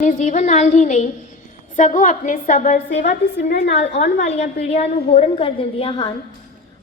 ਆਪਣੇ ਜੀਵਨ ਨਾਲ ਹੀ ਨਹੀਂ, ਸਗੋਂ ਆਪਣੇ ਸਬਰ, ਸੇਵਾ ਤੇ ਸਿਮਰਨ ਨਾਲ ਆਉਣ ਵਾਲੀਆਂ ਪੀੜ੍ਹੀਆਂ ਨੂੰ ਹੋਰਨ ਕਰ ਦਿੰਦੀਆਂ ਹਨ।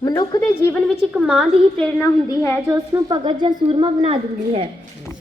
ਮਨੁੱਖ ਦੇ ਜੀਵਨ ਵਿੱਚ ਇੱਕ ਮਾਂ ਦੀ ਹੀ ਪ੍ਰੇਰਣਾ ਹੁੰਦੀ ਹੈ, ਜੋ ਉਸ ਨੂੰ ਭਗਤ ਜਾਂ ਸੂਰਮਾ ਬਣਾ ਦਿੰਦੀ ਹੈ।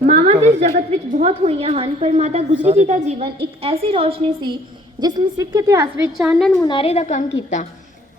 ਮਾਵਾਂ ਤੇ ਜਗਤ ਵਿੱਚ ਬਹੁਤ ਹੋਈਆਂ ਹਨ, ਪਰ ਮਾਤਾ ਗੁਜਰੀ ਜੀ ਦਾ ਜੀਵਨ ਇੱਕ ਐਸੀ ਰੋਸ਼ਨੀ ਸੀ, ਜਿਸ ਨੇ ਸਿੱਖ ਇਤਿਹਾਸ ਵਿੱਚ ਚਾਨਣ ਮੁਨਾਰੇ ਦਾ ਕੰਮ ਕੀਤਾ।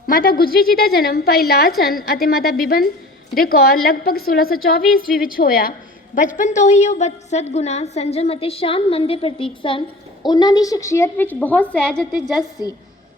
ਮਾਤਾ ਗੁਜਰੀ ਜੀ ਦਾ ਜਨਮ ਭਾਈ ਲਾਲ ਚੰਦ ਅਤੇ ਮਾਤਾ ਬਿਬਨ ਦੇ ਕੌਰ ਲਗਭਗ 1624 ਈਸਵੀ ਵਿੱਚ ਹੋਇਆ। ਬਚਪਨ ਤੋਂ ਹੀ ਉਹ ਬਦ ਸਦਗੁਣਾ, ਸੰਜਮ ਅਤੇ ਸ਼ਾਂਤ ਮਨ ਦੇ ਪ੍ਰਤੀਕ ਸਨ। ਉਹਨਾਂ ਦੀ ਸ਼ਖਸੀਅਤ ਵਿੱਚ ਬਹੁਤ ਸਹਿਜ ਅਤੇ ਜਸ ਸੀ,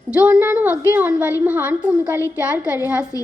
ਜੋ ਉਹਨਾਂ ਨੂੰ ਅੱਗੇ ਆਉਣ ਵਾਲੀ ਮਹਾਨ ਭੂਮਿਕਾ ਲਈ ਤਿਆਰ ਕਰ ਰਿਹਾ ਸੀ।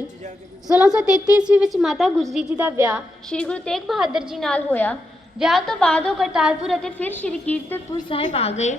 1633 ਈਸਵੀ ਵਿੱਚ ਮਾਤਾ ਗੁਜਰੀ ਜੀ ਦਾ ਵਿਆਹ ਸ੍ਰੀ ਗੁਰੂ ਤੇਗ ਬਹਾਦਰ ਜੀ ਨਾਲ ਹੋਇਆ। ਵਿਆਹ ਤੋਂ ਬਾਅਦ ਉਹ ਕਰਤਾਰਪੁਰ ਅਤੇ ਫਿਰ ਸ੍ਰੀ ਕੀਰਤਪੁਰ ਸਾਹਿਬ ਆ ਗਏ।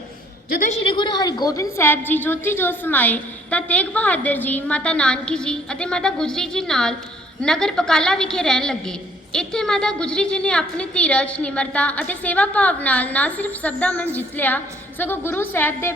ਜਦੋਂ ਸ੍ਰੀ ਗੁਰੂ ਹਰਿਗੋਬਿੰਦ ਸਾਹਿਬ ਜੀ ਜੋਤੀ ਜੋਤ ਸਮਾਏ, ਤਾਂ ਤੇਗ ਬਹਾਦਰ ਜੀ, ਮਾਤਾ ਨਾਨਕੀ ਜੀ ਅਤੇ ਮਾਤਾ ਗੁਜਰੀ ਜੀ ਨਾਲ ਨਗਰ ਪਕਾਲਾ ਵਿਖੇ ਰਹਿਣ ਲੱਗੇ। ਇੱਥੇ ਮਾਤਾ ਗੁਜਰੀ ਜੀ ਨੇ ਆਪਣੀ ਧੀਰਜ, ਨਿਮਰਤਾ ਅਤੇ ਸੇਵਾ ਭਾਵ ਨਾਲ ਨਾ ਸਿਰਫ ਸਭ ਦਾ ਮਨ ਜਿੱਤ ਲਿਆ, ਸਗੋਂ ਗੁਰੂ ਸਾਹਿਬ ਦੇ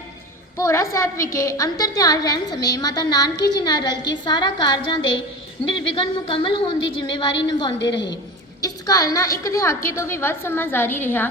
ਭੋਰਾ ਸਾਹਿਬ ਵਿਖੇ ਅੰਤਰ ਧਿਆਨ ਰਹਿਣ ਸਮੇਂ ਮਾਤਾ ਨਾਨਕੀ ਜੀ ਨਾਲ ਰਲ ਕੇ ਸਾਰਾ ਕਾਰਜਾਂ ਦੇ ਨਿਰਵਿਘਨ ਮੁਕੰਮਲ ਹੋਣ ਦੀ ਜ਼ਿੰਮੇਵਾਰੀ ਨਿਭਾਉਂਦੇ ਰਹੇ। ਇਸ ਕਾਲ ਨਾਲ ਇੱਕ ਦਹਾਕੇ ਤੋਂ ਵੀ ਵੱਧ ਸਮਾਂ ਜਾਰੀ ਰਿਹਾ।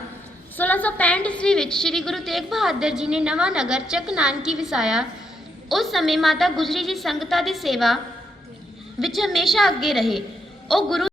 1665 ਈਸਵੀ ਵਿੱਚ ਸ੍ਰੀ ਗੁਰੂ ਤੇਗ ਬਹਾਦਰ ਜੀ ਨੇ ਨਵਾਂ ਨਗਰ ਚੱਕ ਨਾਨਕੀ ਵਸਾਇਆ। ਉਸ ਸਮੇਂ ਮਾਤਾ ਗੁਜਰੀ ਜੀ ਸੰਗਤਾਂ ਦੀ ਸੇਵਾ ਵਿੱਚ ਹਮੇਸ਼ਾ ਅੱਗੇ ਰਹੇ। ਉਹ ਗੁਰੂ